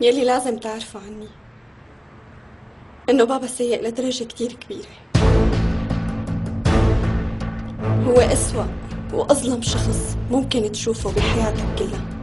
يلي لازم تعرفه عني. إنه بابا سيء لدرجة كتير كبيرة. هو أسوأ وأظلم شخص ممكن تشوفه بحياتك كلها.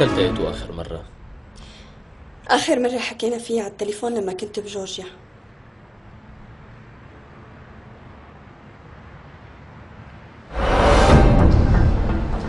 إمتى التقيتوا اخر مرة؟ آخر مرة حكينا فيها على التليفون لما كنت بجورجيا.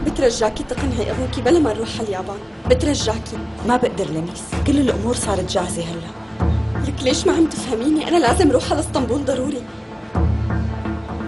بترجاكي تقنعي أبوكي بلا ما نروح على اليابان. بترجاكي ما بقدر لميس. كل الأمور صارت جاهزة هلا. لك ليش ما عم تفهميني؟ أنا لازم روح على اسطنبول ضروري.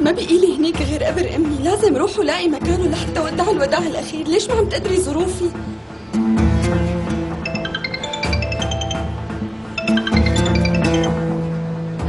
ما بقي لي هنيك غير قبر أمي. لازم روح ولاقي مكانه لحتى ودع الوداع الأخير. ليش ما عم تقدري ظروفي؟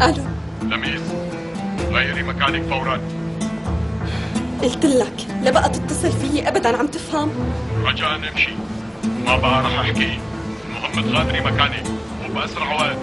ألو. لميس غيري مكانك فورا. قلت لك لا بقى تتصل فيي أبدا عم تفهم؟ رجاء امشي ما بقى رح أحكي. المهم تغادري مكانك وبأسرع وقت.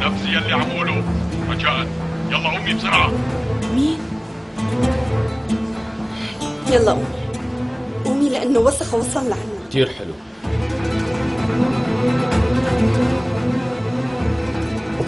نفسي يلي عم قوله. رجاء يلا قومي بسرعة. مين؟ يلا قومي. قومي لأنه وسخ وصل لعنا. كتير حلو.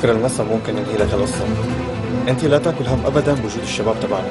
بكره المساء ممكن ننهي لك القصة أنت لا تأكل هم ابدا بوجود الشباب تبعنا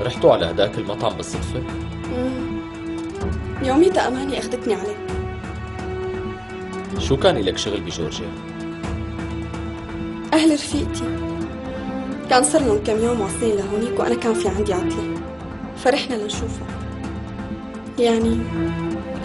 رحتوا على هداك المطعم بالصدفة؟ يوميتها أماني أخذتني عليه. شو كان لك شغل بجورجيا؟ أهل رفيقتي. كان صار لهم كم يوم واصلين لهونيك وأنا كان في عندي عطلة فرحنا لنشوفه. يعني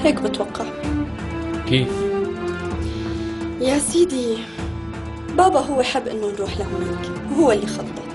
هيك بتوقع؟ كيف؟ يا سيدي بابا هو حب إنه نروح لهونيك وهو اللي خطط.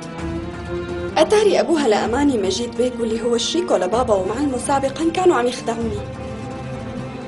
أتاري أبوها لأماني مجيد بيك واللي هو شريكه لبابا ومعلمه سابقا كانوا عم يخدعوني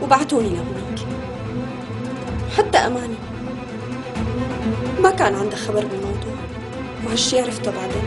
وبعتوني لهونيك حتى أماني. ما كان عندها خبر بالموضوع. وهالشي عرفته بعدين.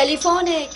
تليفونك.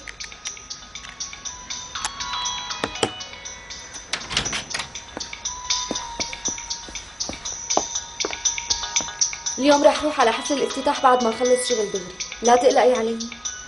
اليوم رح روح على حفل الافتتاح بعد ما أخلص شغل دغري. لا تقلقي علي.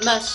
ماشي.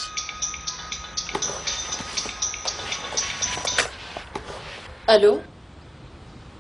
ألو؟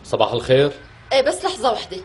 صباح الخير. إيه بس لحظة وحدة.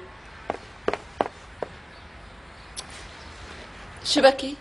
شبكي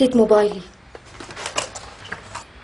نسيت موبايلي.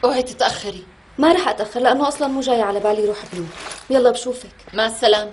أوعي تتأخري. ما رح أتأخر لأنه أصلا مو جاي على بالي روح بنوم. يلا بشوفك. مع السلامة.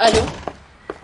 ألو؟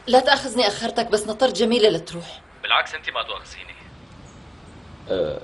لا تأخذني أخرتك بس نطرت جميلة لتروح. بالعكس انت ما تواخذيني أه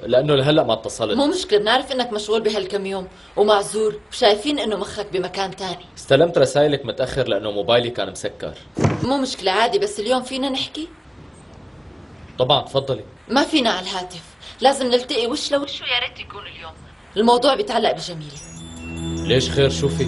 لأنه لهلأ ما اتصلت. مو مشكلة بنعرف إنك مشغول بهالكم يوم. ومعذور وشايفين إنه مخك بمكان تاني. استلمت رسائلك متأخر لأنه موبايلي كان مسكر. مو مشكلة عادي بس اليوم فينا نحكي؟ طبعا تفضلي. ما فينا على الهاتف. لازم نلتقي وش لوش ويا ريت يكون اليوم؟ الموضوع بيتعلق بجميلة ليش خير؟ شو في؟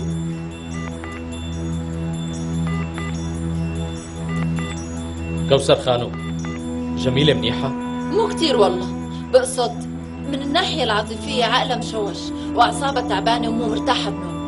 كوثر خانو جميلة منيحة؟ مو كتير والله. بقصد من الناحية العاطفية عقلها مشوش وأعصابها تعبانة ومو مرتاحة بنوم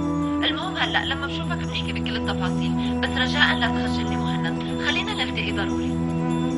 المهم هلا لما بشوفك بنحكي بكل التفاصيل بس رجاء لا تخجلني مهند. خلينا نلتقي ضروري.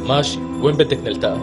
ماشي. وين بدك نلتقى؟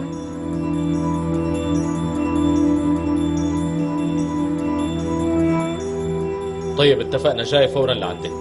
طيب اتفقنا. جاي فورا لعندك.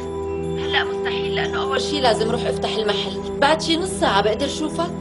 هلا مستحيل لأنه أول شيء لازم روح افتح المحل. بعد شي نص ساعة بقدر شوفك؟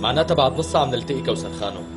معناتها بعد نص ساعة بنلتقي كوثر خانم.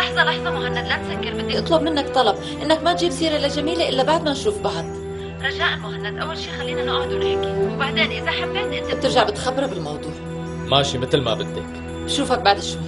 لحظة لحظة مهند لا تسكر بدي أطلب منك طلب. إنك ما تجيب سيرة لجميلة إلا بعد ما نشوف بعض. رجاء مهند. أول شيء خلينا نقعد ونحكي وبعدين إذا حبيت أنت بترجع بتخبرها بالموضوع. ماشي مثل ما بدك. بشوفك بعد شوي.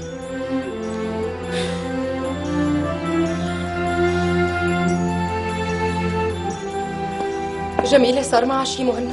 جميلة صار معها شي مهند؟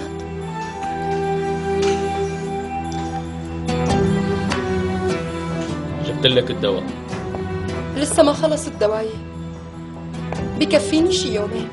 جبت لك الدواء. لسه ما خلص الدواية. بكفيني شي يومين.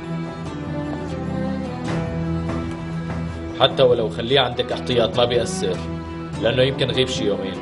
حتى ولو خليه عندك احتياط ما بيأثر لأنه يمكن غيب شي يومين.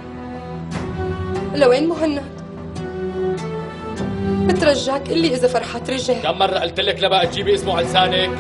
لوين مهند؟ بترجاك قلي إذا فرحت رجع. كم مرة قلت لك لا بقى تجيبي اسمه على لسانك؟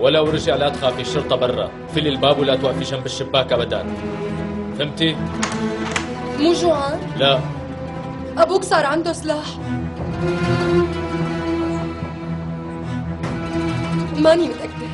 ولو رجع لا تخافي الشرطة برا. فلي الباب ولا توقفي جنب الشباك أبدا. فهمتي؟ مو جوعان؟ لا أبوك صار عنده سلاح ماني متأكدة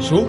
شو؟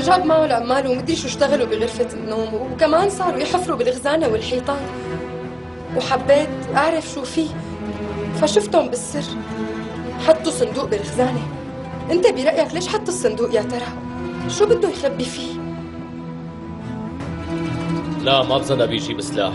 جاب معه العمال ومدري شو اشتغلوا بغرفة النوم وكمان صاروا يحفروا بالخزانة والحيطان وحبيت أعرف شو فيه فشفتهم بالسر حطوا صندوق بالخزانة أنت برأيك ليش حط الصندوق يا ترى؟ شو بده يخبي فيه؟ لا ما بظن بيجيب سلاح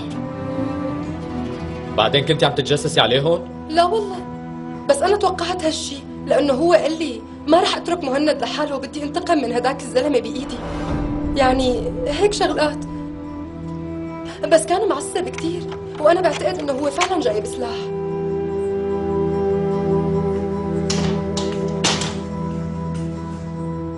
بعدين كنت عم تتجسسي عليهم؟ لا والله بس أنا توقعت هالشي لأنه هو قال لي ما رح أترك مهند لحاله وبدي انتقم من هداك الزلمة بإيدي يعني هيك شغلات بس كان معصب كتير وأنا بعتقد إنه هو فعلا جايب سلاح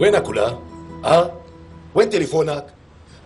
وينك ولا؟ ها؟ وين تليفونك؟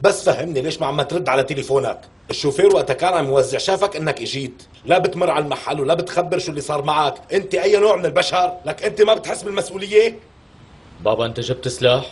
بس فهمني ليش ما عم ترد على تليفونك؟ الشوفير وقتها كان عم يوزع شافك إنك إجيت، لا بتمر على المحل ولا بتخبر شو اللي صار معك، أنت أي نوع من البشر؟ لك أنت ما بتحس بالمسؤولية؟ بابا أنت جبت سلاح؟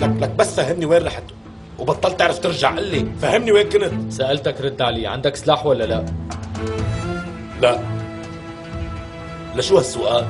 لك لك بس فهمني وين رحت وبطلت تعرف ترجع قل لي، فهمني وين كنت؟ سألتك رد علي عندك سلاح ولا لا؟ لا لشو هالسؤال؟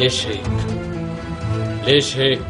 ليش هيك؟ ليش هيك؟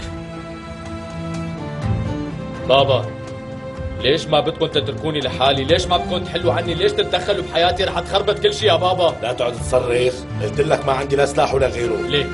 بابا ليش ما بدكم تتركوني لحالي؟ ليش ما بدكم تحلوا عني؟ ليش تتدخلوا بحياتي رح تخربط كل شيء يا بابا؟ لا تقعد تصرخ، قلت لك ما عندي لا سلاح ولا غيره ليك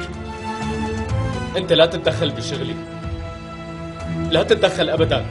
أنت لا تتدخل بشغلي لا تتدخل ابدا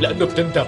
لأنه بتندم